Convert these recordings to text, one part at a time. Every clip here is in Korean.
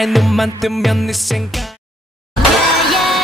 나의 눈만 뜨면 네 생각.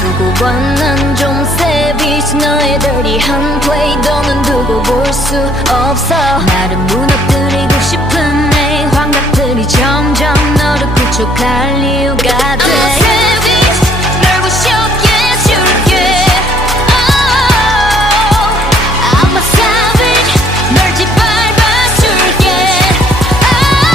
두고 만난 좀 세비지 너의 dirty한 play. 너는 두고 볼 수 없어. 나를 무너뜨리고 싶은 내 환각들이 점점 너를 구축할 이유가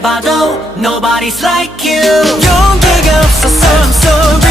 봐도 Nobody's like you. 용기가 없어서 I'm so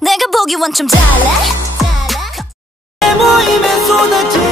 내가 보기 원좀 잘해 내 모임에 쏟아지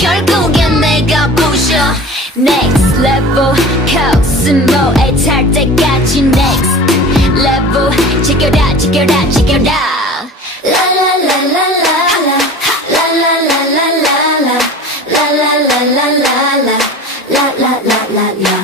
결국엔 내가 부셔 Next level 코스모에 탈 때까지 Next level 지켜라 지켜라 지켜라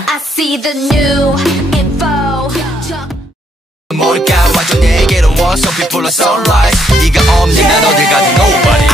I see the new info 뭘까 완전 내게로 Once of people are sunrise 네가 없는 난 어딜 가든 nobody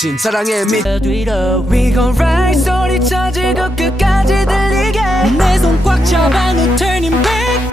진사랑의 밑 뒤로 We gon' ride 소리 쳐지고 끝까지 들리게. 내 손 꽉 잡아 No turning back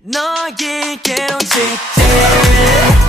너에게로 직진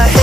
가해.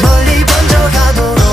멀리 번져가도록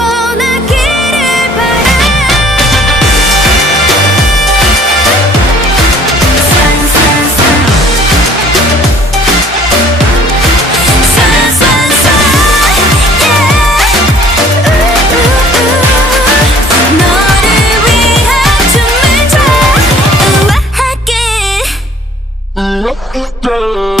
day.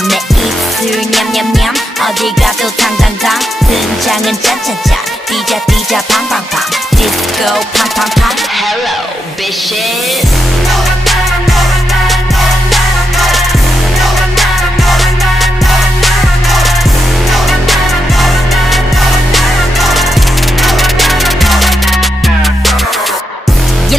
I'm not.